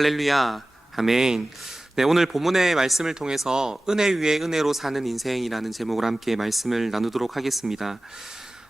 할렐루야. 아멘. 네, 오늘 본문의 말씀을 통해서 은혜 위에 은혜로 사는 인생이라는 제목으로 함께 말씀을 나누도록 하겠습니다.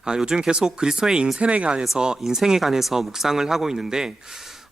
아, 요즘 계속 그리스도의 인생에 관해서 인생에 관해서 묵상을 하고 있는데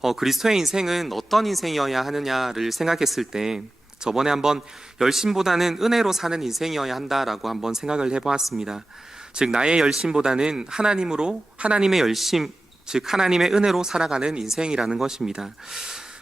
어, 그리스도의 인생은 어떤 인생이어야 하느냐를 생각했을 때 저번에 한번 열심보다는 은혜로 사는 인생이어야 한다라고 한번 생각을 해보았습니다. 즉 나의 열심보다는 하나님으로 하나님의 열심 즉 하나님의 은혜로 살아가는 인생이라는 것입니다.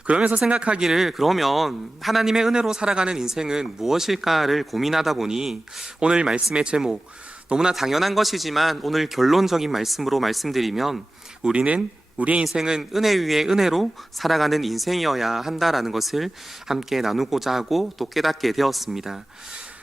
그러면서 생각하기를 그러면 하나님의 은혜로 살아가는 인생은 무엇일까를 고민하다 보니 오늘 말씀의 제목 너무나 당연한 것이지만 오늘 결론적인 말씀으로 말씀드리면 우리는 우리의 인생은 은혜 위에 은혜로 살아가는 인생이어야 한다라는 것을 함께 나누고자 하고 또 깨닫게 되었습니다.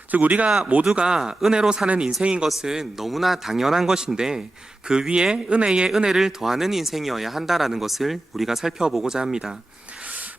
즉 우리가 모두가 은혜로 사는 인생인 것은 너무나 당연한 것인데 그 위에 은혜의 은혜를 더하는 인생이어야 한다라는 것을 우리가 살펴보고자 합니다.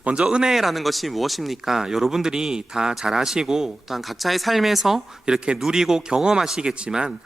먼저 은혜라는 것이 무엇입니까? 여러분들이 다 잘 아시고 또한 각자의 삶에서 이렇게 누리고 경험하시겠지만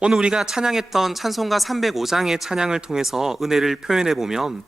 오늘 우리가 찬양했던 찬송가 305장의 찬양을 통해서 은혜를 표현해 보면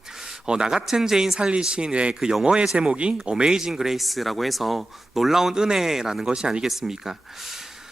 어, 나 같은 죄인 살리신의 그 영어의 제목이 Amazing Grace라고 해서 놀라운 은혜라는 것이 아니겠습니까?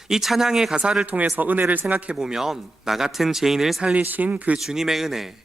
이 찬양의 가사를 통해서 은혜를 생각해 보면 나 같은 죄인을 살리신 그 주님의 은혜,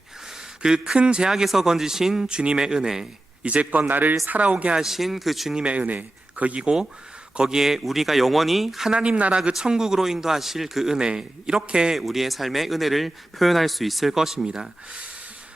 그 큰 제약에서 건지신 주님의 은혜, 이제껏 나를 살아오게 하신 그 주님의 은혜, 거기고 거기에 우리가 영원히 하나님 나라 그 천국으로 인도하실 그 은혜, 이렇게 우리의 삶의 은혜를 표현할 수 있을 것입니다.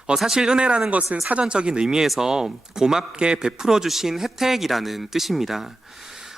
어, 사실 은혜라는 것은 사전적인 의미에서 고맙게 베풀어 주신 혜택이라는 뜻입니다.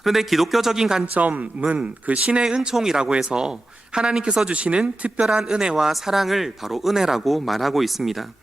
그런데 기독교적인 관점은 그 신의 은총이라고 해서 하나님께서 주시는 특별한 은혜와 사랑을 바로 은혜라고 말하고 있습니다.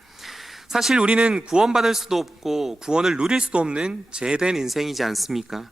사실 우리는 구원받을 수도 없고 구원을 누릴 수도 없는 죄된 인생이지 않습니까?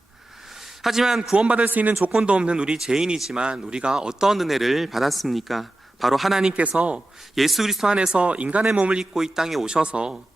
하지만 구원받을 수 있는 조건도 없는 우리 죄인이지만 우리가 어떤 은혜를 받았습니까? 바로 하나님께서 예수 그리스도 안에서 인간의 몸을 입고 이 땅에 오셔서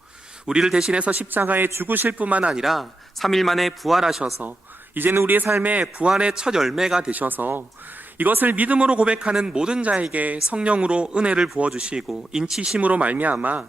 우리를 대신해서 십자가에 죽으실 뿐만 아니라 3일 만에 부활하셔서 이제는 우리의 삶에 부활의 첫 열매가 되셔서 이것을 믿음으로 고백하는 모든 자에게 성령으로 은혜를 부어 주시고 인치심으로 말미암아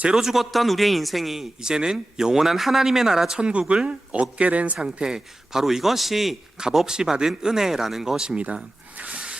죄로 죽었던 우리의 인생이 이제는 영원한 하나님의 나라 천국을 얻게 된 상태, 바로 이것이 값없이 받은 은혜라는 것입니다.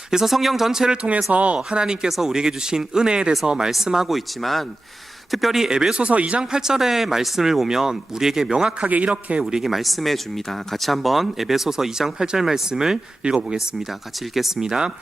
그래서 성경 전체를 통해서 하나님께서 우리에게 주신 은혜에 대해서 말씀하고 있지만 특별히 에베소서 2장 8절의 말씀을 보면 우리에게 명확하게 이렇게 우리에게 말씀해 줍니다. 같이 한번 에베소서 2장 8절 말씀을 읽어보겠습니다. 같이 읽겠습니다.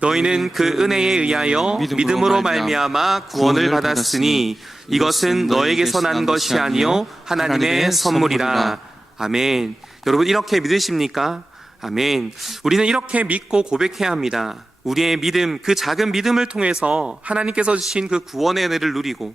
너희는 그 은혜에 의하여 믿음으로 말미암아 구원을 받았으니 이것은 너에게서 난 것이 아니요 하나님의 선물이라. 아멘. 여러분 이렇게 믿으십니까? 아멘. 우리는 이렇게 믿고 고백해야 합니다. 우리의 믿음, 그 작은 믿음을 통해서 하나님께서 주신 그 구원의 은혜를 누리고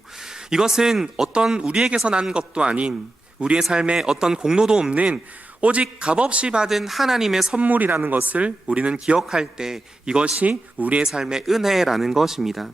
이것은 어떤 우리에게서 난 것도 아닌 우리의 삶에 어떤 공로도 없는 오직 값없이 받은 하나님의 선물이라는 것을 우리는 기억할 때 이것이 우리의 삶의 은혜라는 것입니다.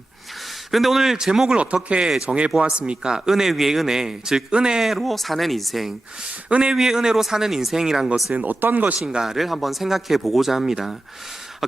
그런데 오늘 제목을 어떻게 정해 보았습니까? 은혜 위에 은혜, 즉 은혜로 사는 인생. 은혜 위에 은혜로 사는 인생이란 것은 어떤 것인가를 한번 생각해 보고자 합니다.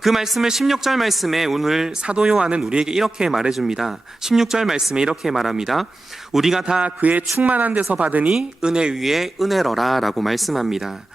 그 말씀을 16절 말씀에 오늘 사도 요한은 우리에게 이렇게 말해 줍니다. 16절 말씀에 이렇게 말합니다. 우리가 다 그의 충만한 데서 받으니 은혜 위에 은혜러라 라고 말씀합니다.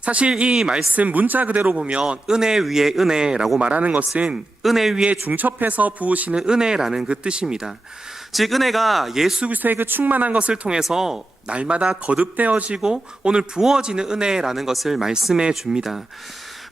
사실 이 말씀 문자 그대로 보면 은혜 위에 은혜라고 말하는 것은 은혜 위에 중첩해서 부으시는 은혜라는 그 뜻입니다. 즉 은혜가 예수 그리스도의 그 충만한 것을 통해서 날마다 거듭되어지고 오늘 부어지는 은혜라는 것을 말씀해 줍니다.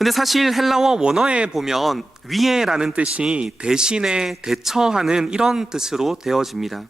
근데 사실 헬라어 원어에 보면 위에라는 뜻이 대신에 대처하는 이런 뜻으로 되어집니다.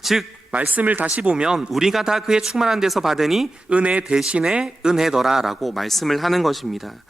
즉 말씀을 다시 보면 우리가 다 그의 충만한 데서 받으니 은혜 대신에 은혜더라라고 말씀을 하는 것입니다.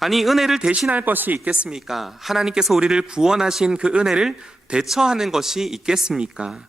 아니 은혜를 대신할 것이 있겠습니까? 하나님께서 우리를 구원하신 그 은혜를 대처하는 것이 있겠습니까?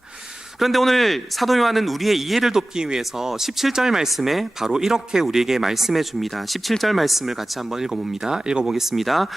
그런데 오늘 사도 요한은 우리의 이해를 돕기 위해서 17절 말씀에 바로 이렇게 우리에게 말씀해 줍니다. 17절 말씀을 같이 한번 읽어봅니다. 읽어보겠습니다.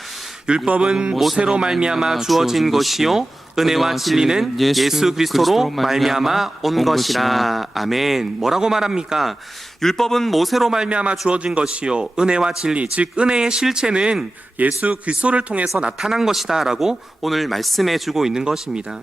율법은 모세로 말미암아 주어진 것이요 은혜와 진리는 예수 그리스도로 말미암아 온 것이라. 아멘. 뭐라고 말합니까? 율법은 모세로 말미암아 주어진 것이요 은혜와 진리, 즉 은혜의 실체는 예수 그리스도를 통해서 나타난 것이다라고 오늘 말씀해 주고 있는 것입니다.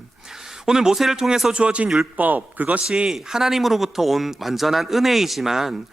오늘 모세를 통해서 주어진 율법, 그것이 하나님으로부터 온 완전한 은혜이지만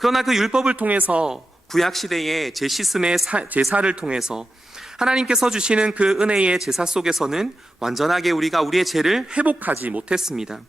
그러나 그 율법을 통해서 구약 시대의 제시스의 제사를 통해서 하나님께서 주시는 그 은혜의 제사 속에서는 완전하게 우리가 우리의 죄를 회복하지 못했습니다.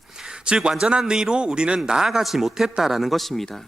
즉 완전한 의로 우리는 나아가지 못했다라는 것입니다.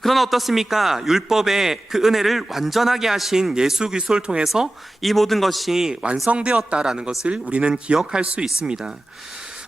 그러나 어떻습니까? 율법의 그 은혜를 완전하게 하신 예수 그리스도를 통해서 이 모든 것이 완성되었다라는 것을 우리는 기억할 수 있습니다.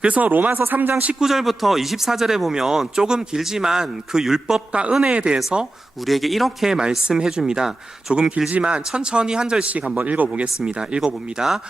그래서 로마서 3장 19절부터 24절에 보면 조금 길지만 그 율법과 은혜에 대해서 우리에게 이렇게 말씀해 줍니다. 조금 길지만 천천히 한 절씩 한번 읽어 보겠습니다. 읽어 봅니다.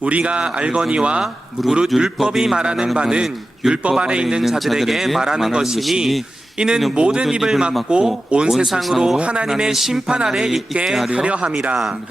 우리가 알거니와 무릇 율법이 말하는 바는 율법 아래 있는 자들에게 말하는 것이니 이는 모든 입을 막고 온 세상으로 하나님의 심판 아래 있게 하려 함이라.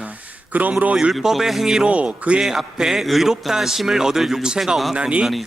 그러므로 율법의 행위로 그의 앞에 의롭다 하심을 얻을 육체가 없나니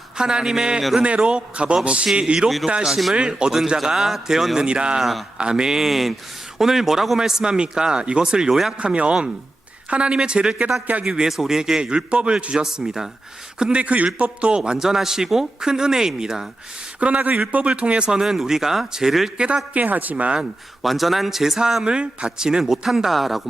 하나님의 은혜로 값없이 의롭다 하심을 얻은 자가 되었느니라. 아멘. 오늘 뭐라고 말씀합니까? 이것을 요약하면 하나님의 죄를 깨닫게 하기 위해서 우리에게 율법을 주셨습니다. 근데 그 율법도 완전하시고 큰 은혜입니다. 그러나 그 율법을 통해서는 우리가 죄를 깨닫게 하지만 완전한 제사함을 받지는 못한다라고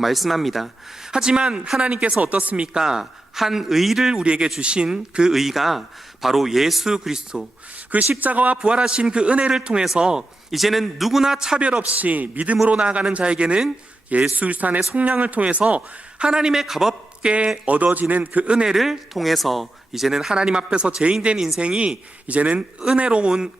말씀합니다. 하지만 하나님께서 어떻습니까? 한 의를 우리에게 주신 그 의가 바로 예수 그리스도 그 십자가와 부활하신 그 은혜를 통해서 이제는 누구나 차별 없이 믿음으로 나아가는 자에게는 예수 그리스도 안의 속량을 통해서 하나님의 값없게 얻어지는 그 은혜를 통해서 이제는 하나님 앞에서 죄인된 인생이 이제는 은혜로운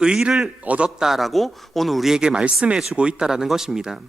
의를 얻었다라고 오늘 우리에게 말씀해 주고 있다라는 것입니다.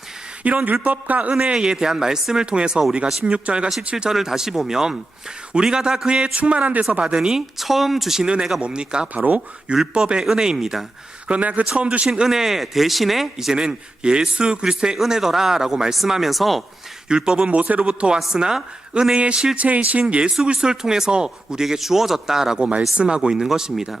이런 율법과 은혜에 대한 말씀을 통해서 우리가 16절과 17절을 다시 보면 우리가 다 그의 충만한 데서 받으니 처음 주신 은혜가 뭡니까? 바로 율법의 은혜입니다. 그러나 그 처음 주신 은혜 대신에 이제는 예수 그리스도의 은혜더라라고 말씀하면서 율법은 모세로부터 왔으나 은혜의 실체이신 예수 그리스도를 통해서 우리에게 주어졌다라고 말씀하고 있는 것입니다.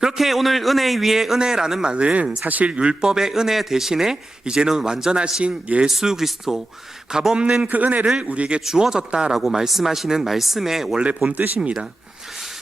그렇게 오늘 은혜 위에 은혜라는 말은 사실 율법의 은혜 대신에 이제는 완전하신 예수 그리스도 값없는 그 은혜를 우리에게 주어졌다라고 말씀하시는 말씀의 원래 본 뜻입니다.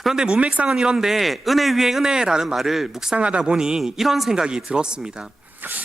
그런데 문맥상은 이런데 은혜 위에 은혜라는 말을 묵상하다 보니 이런 생각이 들었습니다.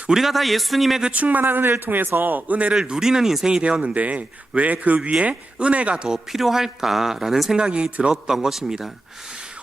우리가 다 예수님의 그 충만한 은혜를 통해서 은혜를 누리는 인생이 되었는데 왜 그 위에 은혜가 더 필요할까라는 생각이 들었던 것입니다.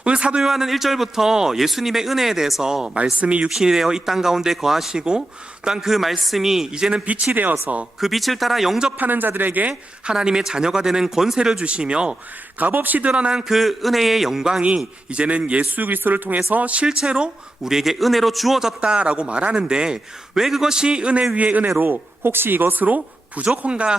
오늘 사도 요한은 1절부터 예수님의 은혜에 대해서 말씀이 육신이 되어 이 땅 가운데 거하시고 또한 그 말씀이 이제는 빛이 되어서 그 빛을 따라 영접하는 자들에게 하나님의 자녀가 되는 권세를 주시며 값없이 드러난 그 은혜의 영광이 이제는 예수 그리스도를 통해서 실체로 우리에게 은혜로 주어졌다라고 말하는데 왜 그것이 은혜 위의 은혜로 혹시 이것으로 부족한가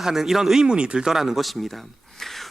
하는 이런 의문이 들더라는 것입니다.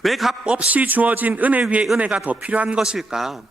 왜 값 없이 주어진 은혜 위에 은혜가 더 필요한 것일까?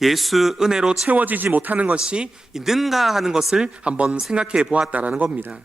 예수 은혜로 채워지지 못하는 것이 있는가 하는 것을 한번 생각해 보았다라는 겁니다.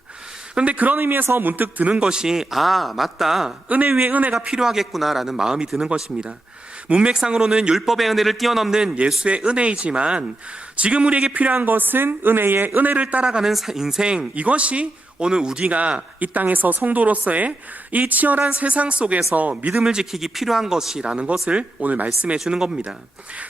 그런데 그런 의미에서 문득 드는 것이 아 맞다 은혜 위에 은혜가 필요하겠구나라는 마음이 드는 것입니다. 문맥상으로는 율법의 은혜를 뛰어넘는 예수의 은혜이지만 지금 우리에게 필요한 것은 은혜의 은혜를 따라가는 인생 이것이 오늘 우리가 이 땅에서 성도로서의 이 치열한 세상 속에서 믿음을 지키기 필요한 것이라는 것을 오늘 말씀해 주는 겁니다.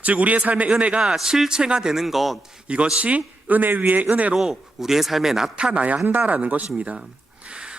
즉, 우리의 삶의 은혜가 실체가 되는 것, 이것이 은혜 위에 은혜로 우리의 삶에 나타나야 한다라는 것입니다.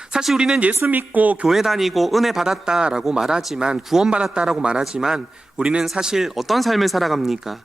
사실 우리는 예수 믿고 교회 다니고 은혜 받았다라고 말하지만, 구원받았다라고 말하지만, 우리는 사실 어떤 삶을 살아갑니까?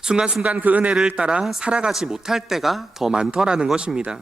순간순간 그 은혜를 따라 살아가지 못할 때가 더 많더라는 것입니다.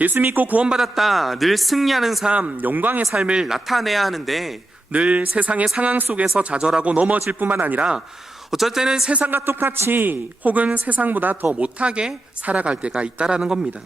예수 믿고 구원받았다. 늘 승리하는 삶, 영광의 삶을 나타내야 하는데 늘 세상의 상황 속에서 좌절하고 넘어질 뿐만 아니라 어쩔 때는 세상과 똑같이 혹은 세상보다 더 못하게 살아갈 때가 있다라는 겁니다.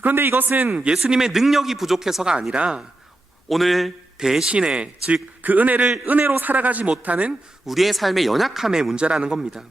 그런데 이것은 예수님의 능력이 부족해서가 아니라 오늘 대신에 즉 그 은혜를 은혜로 살아가지 못하는 우리의 삶의 연약함의 문제라는 겁니다.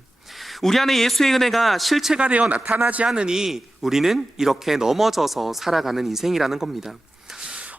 우리 안에 예수의 은혜가 실체가 되어 나타나지 않으니 우리는 이렇게 넘어져서 살아가는 인생이라는 겁니다.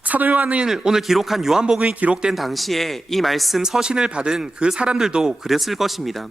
사도 요한을 오늘 기록한 요한복음이 기록된 당시에 이 말씀 서신을 받은 그 사람들도 그랬을 것입니다.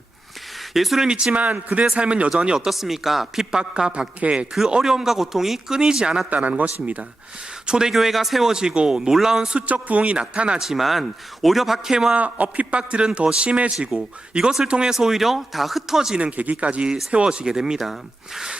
예수를 믿지만 그들의 삶은 여전히 어떻습니까? 핍박과 박해, 그 어려움과 고통이 끊이지 않았다는 것입니다. 초대교회가 세워지고 놀라운 수적 부흥이 나타나지만 오히려 박해와 어, 핍박들은 더 심해지고 이것을 통해서 오히려 다 흩어지는 계기까지 세워지게 됩니다.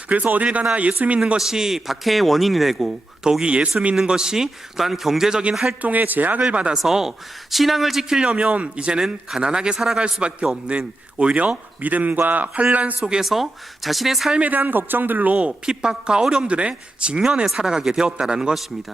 그래서 어딜 가나 예수 믿는 것이 박해의 원인이 되고 더욱이 예수 믿는 것이 또한 경제적인 활동에 제약을 받아서 신앙을 지키려면 이제는 가난하게 살아갈 수밖에 없는 오히려 믿음과 환란 속에서 자신의 삶에 대한 걱정들로 핍박과 어려움들에 직면해 살아가게 되었다라는 것입니다.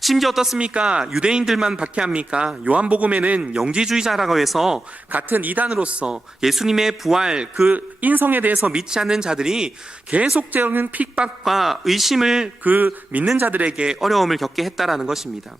심지어 어떻습니까? 유대인들만 박해합니까? 요한복음에는 영지주의자라고 해서 같은 이단으로서 예수님의 부활, 그 인성에 대해서 믿지 않는 자들이 계속적인 핍박과 의심을 그 믿는 자들에게 어려움을 겪게 했다라는 것입니다.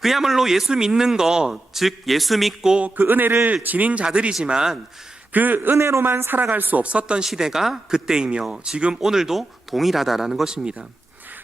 그야말로 예수 믿는 것, 즉 예수 믿고 그 은혜를 지닌 자들이지만 그 은혜로만 살아갈 수 없었던 시대가 그때이며 지금 오늘도 동일하다라는 것입니다.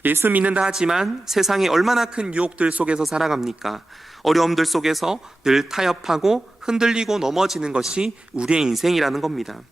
예수 믿는다 하지만 세상에 얼마나 큰 유혹들 속에서 살아갑니까? 어려움들 속에서 늘 타협하고 흔들리고 넘어지는 것이 우리의 인생이라는 겁니다.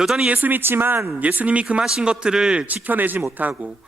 여전히 예수 믿지만 예수님이 금하신 것들을 지켜내지 못하고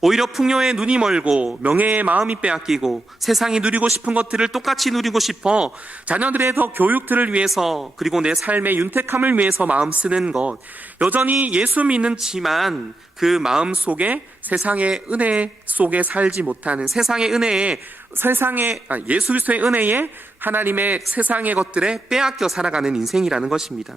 오히려 풍요에 눈이 멀고 명예에 마음이 빼앗기고 세상이 누리고 싶은 것들을 똑같이 누리고 싶어 자녀들의 더 교육들을 위해서 그리고 내 삶의 윤택함을 위해서 마음 쓰는 것 여전히 예수 믿는지만 그 마음 속에 세상의 은혜 속에 살지 못하는 세상의 은혜에 세상의 아, 예수 그리스도의 은혜에 하나님의 세상의 것들에 빼앗겨 살아가는 인생이라는 것입니다.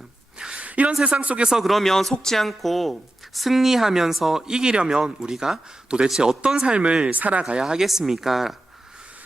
이런 세상 속에서 그러면 속지 않고 승리하면서 이기려면 우리가 도대체 어떤 삶을 살아가야 하겠습니까?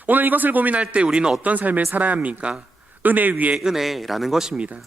오늘 이것을 고민할 때 우리는 어떤 삶을 살아야 합니까? 은혜 위에 은혜라는 것입니다.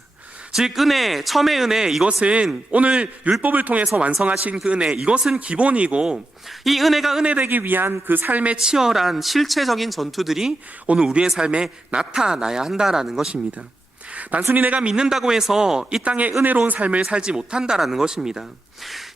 즉, 은혜, 처음의 은혜, 이것은 오늘 율법을 통해서 완성하신 그 은혜, 이것은 기본이고, 이 은혜가 은혜되기 위한 그 삶의 치열한 실체적인 전투들이 오늘 우리의 삶에 나타나야 한다라는 것입니다. 단순히 내가 믿는다고 해서 이 땅에 은혜로운 삶을 살지 못한다라는 것입니다.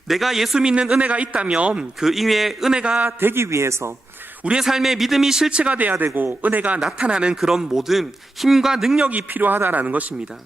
내가 예수 믿는 은혜가 있다면 그 이외에 은혜가 되기 위해서 우리의 삶에 믿음이 실체가 돼야 되고 은혜가 나타나는 그런 모든 힘과 능력이 필요하다라는 것입니다.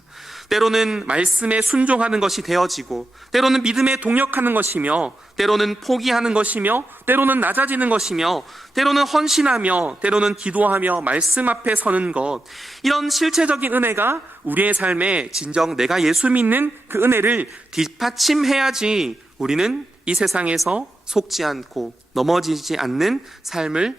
때로는 말씀에 순종하는 것이 되어지고 때로는 믿음에 동력하는 것이며 때로는 포기하는 것이며 때로는 낮아지는 것이며 때로는 헌신하며 때로는 기도하며 말씀 앞에 서는 것 이런 실체적인 은혜가 우리의 삶에 진정 내가 예수 믿는 그 은혜를 뒷받침해야지 우리는 이 세상에서 속지 않고 넘어지지 않는 삶을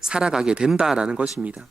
살아가게 된다라는 것입니다.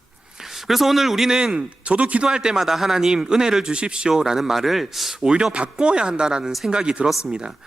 그래서 오늘 우리는 저도 기도할 때마다 하나님 은혜를 주십시오라는 말을 오히려 바꿔야 한다라는 생각이 들었습니다.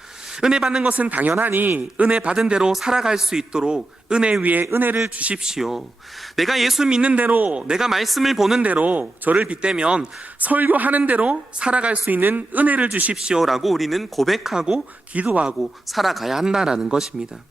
은혜 받는 것은 당연하니 은혜 받은 대로 살아갈 수 있도록 은혜 위에 은혜를 주십시오. 내가 예수 믿는 대로, 내가 말씀을 보는 대로 저를 빗대면 설교하는 대로 살아갈 수 있는 은혜를 주십시오라고 우리는 고백하고 기도하고 살아가야 한다라는 것입니다.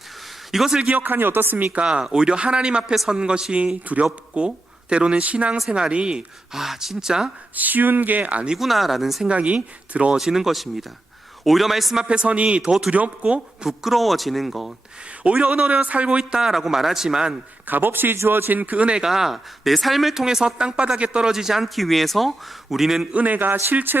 이것을 기억하니 어떻습니까? 오히려 하나님 앞에 선 것이 두렵고 때로는 신앙생활이 아, 진짜 쉬운 게 아니구나라는 생각이 들어지는 것입니다. 오히려 말씀 앞에 서니 더 두렵고 부끄러워지는 것. 오히려 은혜로 살고 있다라고 말하지만 값없이 주어진 그 은혜가 내 삶을 통해서 땅바닥에 떨어지지 않기 위해서 우리는 은혜가 실체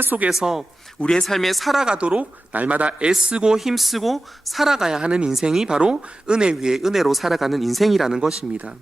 속에서 우리의 삶에 살아가도록 날마다 애쓰고 힘쓰고 살아가야 하는 인생이 바로 은혜 위에 은혜로 살아가는 인생이라는 것입니다.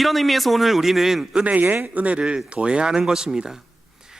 이런 의미에서 오늘 우리는 은혜에 은혜를 더해야 하는 것입니다.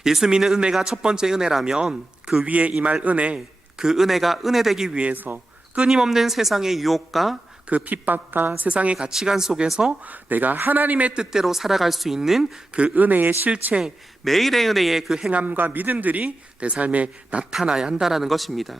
예수 믿는 은혜가 첫 번째 은혜라면 그 위에 임할 은혜, 그 은혜가 은혜되기 위해서 끊임없는 세상의 유혹과 그 핍박과 세상의 가치관 속에서 내가 하나님의 뜻대로 살아갈 수 있는 그 은혜의 실체, 매일의 은혜의 그 행함과 믿음들이 내 삶에 나타나야 한다라는 것입니다.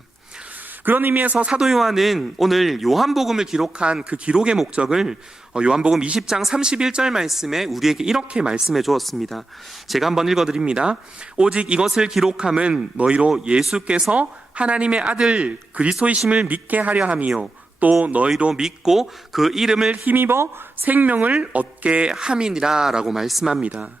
그런 의미에서 사도 요한은 오늘 요한복음을 기록한 그 기록의 목적을 어, 요한복음 20장 31절 말씀에 우리에게 이렇게 말씀해 주었습니다. 제가 한번 읽어 드립니다. 오직 이것을 기록함은 너희로 예수께서 하나님의 아들 그리스도이심을 믿게 하려 함이요 또 너희로 믿고 그 이름을 힘입어 생명을 얻게 함이니라라고 말씀합니다.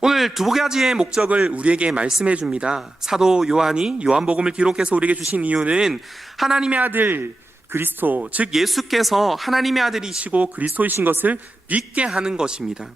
오늘 두 가지의 목적을 우리에게 말씀해 줍니다. 사도 요한이 요한복음을 기록해서 우리에게 주신 이유는 하나님의 아들 그리스도, 즉 예수께서 하나님의 아들이시고 그리스도이신 것을 믿게 하는 것입니다.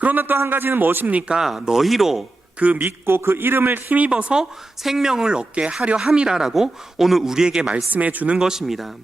그러나 또 한 가지는 무엇입니까? 너희로 그 믿고 그 이름을 힘입어서 생명을 얻게 하려 함이라라고 오늘 우리에게 말씀해 주는 것입니다.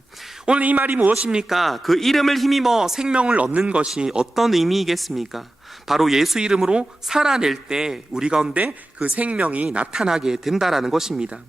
오늘 이 말이 무엇입니까? 그 이름을 힘입어 생명을 얻는 것이 어떤 의미이겠습니까? 바로 예수 이름으로 살아낼 때 우리 가운데 그 생명이 나타나게 된다라는 것입니다.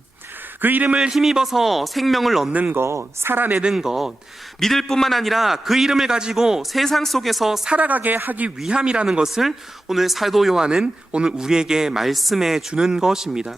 그 이름을 힘입어서 생명을 얻는 것, 살아내는 것, 믿을 뿐만 아니라 그 이름을 가지고 세상 속에서 살아가게 하기 위함이라는 것을 오늘 사도 요한은 오늘 우리에게 말씀해 주는 것입니다.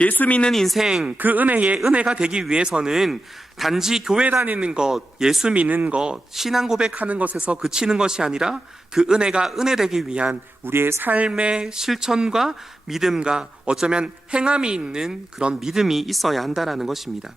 예수 믿는 인생, 그 은혜의 은혜가 되기 위해서는 단지 교회 다니는 것, 예수 믿는 것, 신앙 고백하는 것에서 그치는 것이 아니라 그 은혜가 은혜 되기 위한 우리의 삶의 실천과 믿음과 어쩌면 행함이 있는 그런 믿음이 있어야 한다라는 것입니다.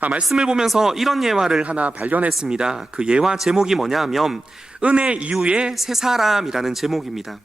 아, 말씀을 보면서 이런 예화를 하나 발견했습니다. 그 예화 제목이 뭐냐 하면 은혜 이후에 새 사람이라는 제목입니다.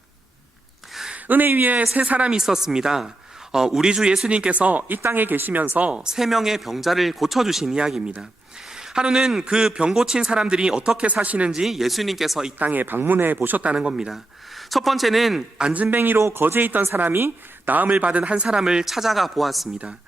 은혜 위에 새 사람이 있었습니다. 어, 우리 주 예수님께서 이 땅에 계시면서 세 명의 병자를 고쳐주신 이야기입니다. 하루는 그 병 고친 사람들이 어떻게 사시는지 예수님께서 이 땅에 방문해 보셨다는 겁니다. 첫 번째는 안진뱅이로 거제에 있던 사람이 나음을 받은 한 사람을 찾아가 보았습니다.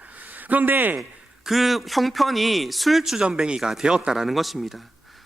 그런데 그 형편이 술주전뱅이가 되었다라는 것입니다.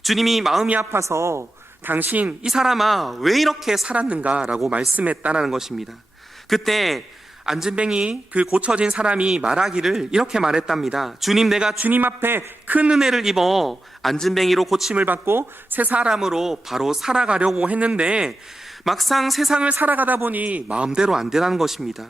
주님이 마음이 아파서 당신 이 사람아 왜 이렇게 살았는가라고 말씀했다라는 것입니다. 그때 안진뱅이 그 고쳐진 사람이 말하기를 이렇게 말했답니다. 주님 내가 주님 앞에 큰 은혜를 입어 안진뱅이로 고침을 받고 새 사람으로 바로 살아가려고 했는데 막상 세상을 살아가다 보니 마음대로 안 되는 것입니다.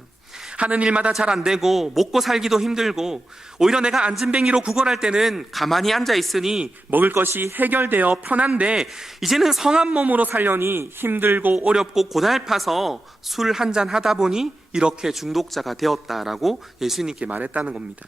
하는 일마다 잘 안 되고 먹고 살기도 힘들고 오히려 내가 안진뱅이로 구걸할 때는 가만히 앉아 있으니 먹을 것이 해결되어 편한데 이제는 성한 몸으로 살려니 힘들고 어렵고 고달파서 술 한 잔 하다 보니 이렇게 중독자가 되었다라고 예수님께 말했다는 겁니다.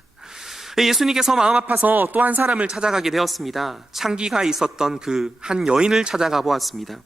예수님께서 마음 아파서 또 한 사람을 찾아가게 되었습니다. 창기가 있었던 그 한 여인을 찾아가 보았습니다.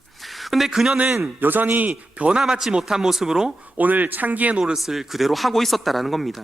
근데 그녀는 여전히 변화받지 못한 모습으로 오늘 창기의 노릇을 그대로 하고 있었다라는 겁니다.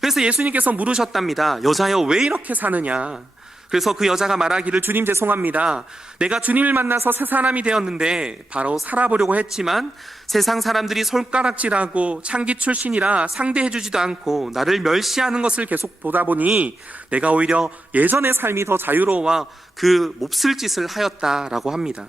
그래서 예수님께서 물으셨답니다. 여자여 왜 이렇게 사느냐? 그래서 그 여자가 말하기를 주님 죄송합니다. 내가 주님을 만나서 새 사람이 되었는데 바로 살아보려고 했지만 세상 사람들이 손가락질하고 창기 출신이라 상대해주지도 않고 나를 멸시하는 것을 계속 보다 보니 내가 오히려 예전의 삶이 더 자유로워 그 몹쓸 짓을 하였다라고 합니다.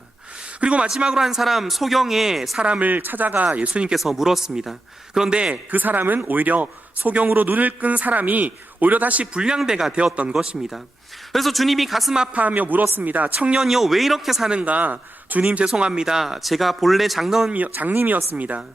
그리고 마지막으로 한 사람 소경의 사람을 찾아가 예수님께서 물었습니다. 그런데 그 사람은 오히려 소경으로 눈을 끈 사람이 오히려 다시 불량배가 되었던 것입니다. 그래서 주님이 가슴 아파하며 물었습니다. 청년이요 왜 이렇게 사는가? 주님 죄송합니다. 제가 본래 장님이었습니다.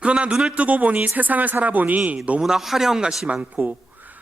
그러나 눈을 뜨고 보니 세상을 살아보니 너무나 화려한 것이 많고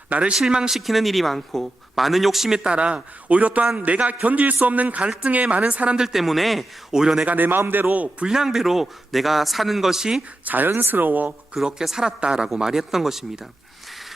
나를 실망시키는 일이 많고 많은 욕심에 따라 오히려 또한 내가 견딜 수 없는 갈등의 많은 사람들 때문에 오히려 내가 내 마음대로 불량대로 내가 사는 것이 자연스러워 그렇게 살았다라고 말했던 것입니다.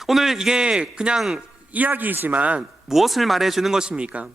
오늘 이게 그냥 이야기이지만 무엇을 말해주는 것입니까?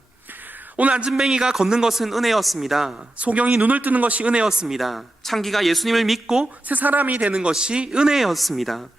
오늘 안진뱅이가 걷는 것은 은혜였습니다. 소경이 눈을 뜨는 것이 은혜였습니다. 창기가 예수님을 믿고 새 사람이 되는 것이 은혜였습니다.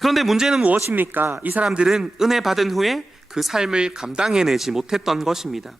그런데 문제는 무엇입니까? 이 사람들은 은혜 받은 후에 그 삶을 감당해내지 못했던 것입니다.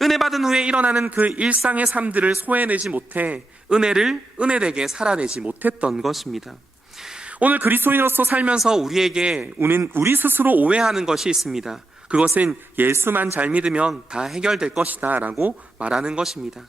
은혜 받은 후에 일어나는 그 일상의 삶들을 소해내지 못해 은혜를 은혜되게 살아내지 못했던 것입니다. 오늘 그리스도인으로서 살면서 우리에게 우리는 우리 스스로 오해하는 것이 있습니다. 그것은 예수만 잘 믿으면 다 해결될 것이다 라고 말하는 것입니다.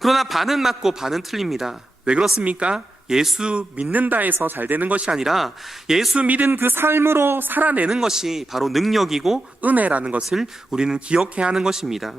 그러나 반은 맞고 반은 틀립니다. 왜 그렇습니까? 예수 믿는다 해서 잘 되는 것이 아니라 예수 믿은 그 삶으로 살아내는 것이 바로 능력이고 은혜라는 것을 우리는 기억해야 하는 것입니다.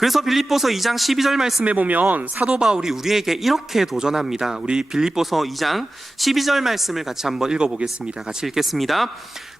그래서 빌립보서 2장 12절 말씀에 보면 사도 바울이 우리에게 이렇게 도전합니다. 우리 빌립보서 2장 12절 말씀을 같이 한번 읽어보겠습니다. 같이 읽겠습니다.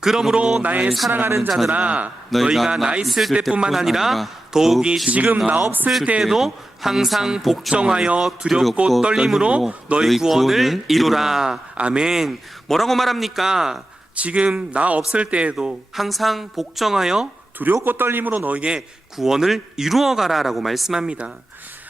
그러므로 나의 사랑하는 자들아 너희가 나 있을 때뿐만 아니라 더욱이 지금 나 없을 때에도 항상 복종하여 두렵고 떨림으로 너희 구원을 이루라. 아멘. 뭐라고 말합니까? 지금 나 없을 때에도 항상 복종하여 두렵고 떨림으로 너에게 구원을 이루어 가라라고 말씀합니다.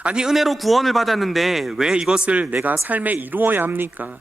아니 은혜로 구원을 받았는데 왜 이것을 내가 삶에 이루어야 합니까?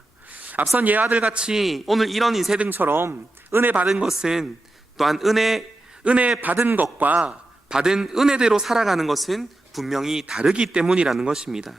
앞선 예아들 같이 오늘 이런 인세등처럼 은혜 받은 것은 또한 은혜 은혜 받은 것과 받은 은혜대로 살아가는 것은 분명히 다르기 때문이라는 것입니다.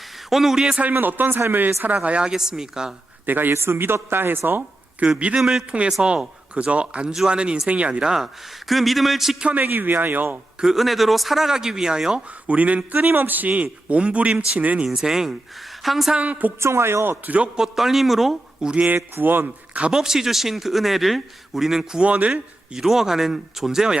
오늘 우리의 삶은 어떤 삶을 살아가야 하겠습니까? 내가 예수 믿었다 해서 그 믿음을 통해서 그저 안주하는 인생이 아니라 그 믿음을 지켜내기 위하여 그 은혜대로 살아가기 위하여 우리는 끊임없이 몸부림치는 인생, 항상 복종하여 두렵고 떨림으로 우리의 구원, 값없이 주신 그 은혜를 우리는 구원을 이루어가는 존재여야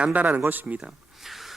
한다는 것입니다.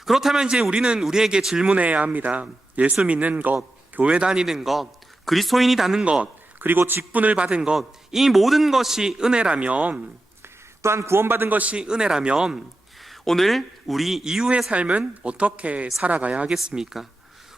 그렇다면 이제 우리는 우리에게 질문해야 합니다. 예수 믿는 것, 교회 다니는 것, 그리스도인이 되는 것, 그리고 직분을 받은 것, 이 모든 것이 은혜라면, 또한 구원받은 것이 은혜라면, 오늘 우리 이후의 삶은 어떻게 살아가야 하겠습니까?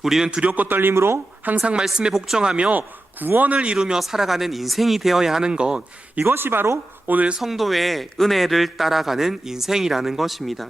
우리는 두렵고 떨림으로 항상 말씀에 복종하며 구원을 이루며 살아가는 인생이 되어야 하는 것. 이것이 바로 오늘 성도의 은혜를 따라가는 인생이라는 것입니다.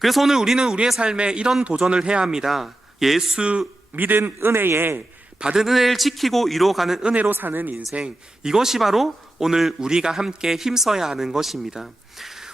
그래서 오늘 우리는 우리의 삶에 이런 도전을 해야 합니다. 예수 믿은 은혜에 받은 은혜를 지키고 이루어가는 은혜로 사는 인생. 이것이 바로 오늘 우리가 함께 힘써야 하는 것입니다.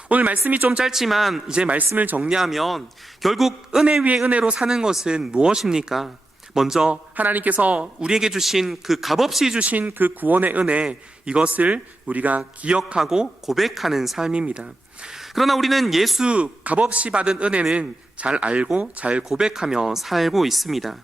오늘 말씀이 좀 짧지만 이제 말씀을 정리하면 결국 은혜 위에 은혜로 사는 것은 무엇입니까? 먼저 하나님께서 우리에게 주신 그 값없이 주신 그 구원의 은혜 이것을 우리가 기억하고 고백하는 삶입니다. 그러나 우리는 예수 값없이 받은 은혜는 잘 알고 잘 고백하며 살고 있습니다.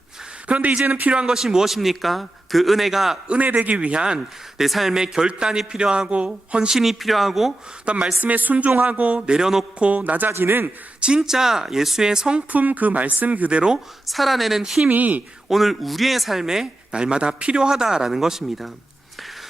그런데 이제는 필요한 것이 무엇입니까? 그 은혜가 은혜되기 위한 내 삶의 결단이 필요하고 헌신이 필요하고 또 말씀에 순종하고 내려놓고 낮아지는 진짜 예수의 성품 그 말씀 그대로 살아내는 힘이 오늘 우리의 삶에 날마다 필요하다라는 것입니다.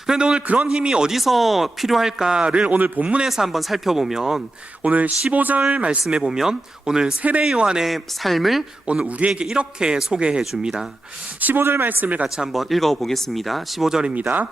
그런데 오늘 그런 힘이 어디서 필요할까를 오늘 본문에서 한번 살펴보면 오늘 15절 말씀에 보면 오늘 세례 요한의 삶을 오늘 우리에게 이렇게 소개해 줍니다. 15절 말씀을 같이 한번 읽어 보겠습니다. 15절입니다.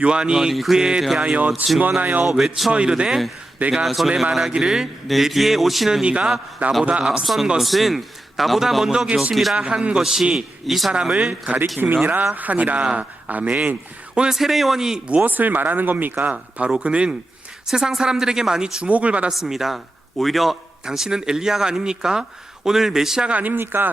요한이 그에 대하여 증언하여 외쳐 이르되 내가 전에 말하기를 내 뒤에 오시는 이가 나보다 앞선 것은 나보다 먼저 계심이라 한 것이 이 사람을 가리킴이니라 하니라. 아멘. 오늘 세례 요한이 무엇을 말하는 겁니까? 바로 그는 세상 사람들에게 많이 주목을 받았습니다. 오히려 당신은 엘리야가 아닙니까? 오늘 메시아가 아닙니까?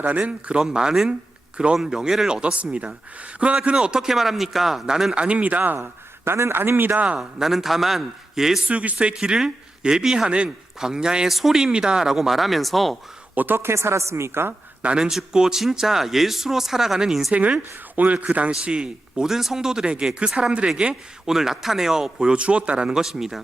라는 그런 많은 그런 명예를 얻었습니다. 그러나 그는 어떻게 말합니까? 나는 아닙니다. 나는 아닙니다. 나는 다만 예수 그리스도의 길을 예비하는 광야의 소리입니다라고 말하면서 어떻게 살았습니까? 나는 죽고 진짜 예수로 살아가는 인생을 오늘 그 당시 모든 성도들에게 그 사람들에게 오늘 나타내어 보여주었다라는 것입니다.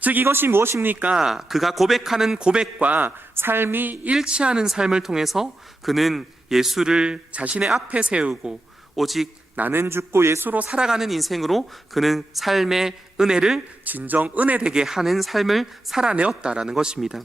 즉 이것이 무엇입니까? 그가 고백하는 고백과 삶이 일치하는 삶을 통해서 그는 예수를 자신의 앞에 세우고 오직 나는 죽고 예수로 살아가는 인생으로 그는 삶의 은혜를 진정 은혜되게 하는 삶을 살아내었다라는 것입니다.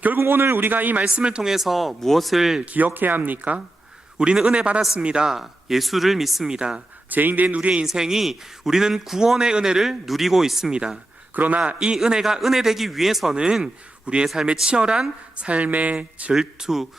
결국 오늘 우리가 이 말씀을 통해서 무엇을 기억해야 합니까? 우리는 은혜 받았습니다. 예수를 믿습니다. 죄인된 우리의 인생이 우리는 구원의 은혜를 누리고 있습니다. 그러나 이 은혜가 은혜되기 위해서는 우리의 삶의 치열한 삶의 절투,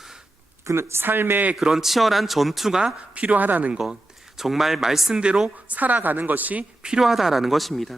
그 삶의 그런 치열한 전투가 필요하다는 것. 정말 말씀대로 살아가는 것이 필요하다라는 것입니다.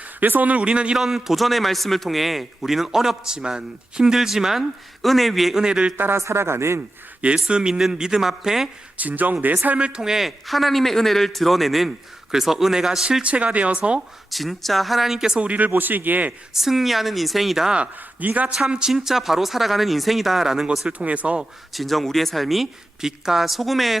그래서 오늘 우리는 이런 도전의 말씀을 통해 우리는 어렵지만 힘들지만 은혜 위에 은혜를 따라 살아가는 예수 믿는 믿음 앞에 진정 내 삶을 통해 하나님의 은혜를 드러내는 그래서 은혜가 실체가 되어서 진짜 하나님께서 우리를 보시기에 승리하는 인생이다. 네가 참 진짜 바로 살아가는 인생이다라는 것을 통해서 진정 우리의 삶이 빛과 소금의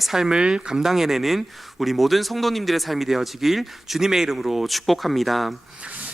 삶을 감당해내는 우리 모든 성도님들의 삶이 되어지길 주님의 이름으로 축복합니다.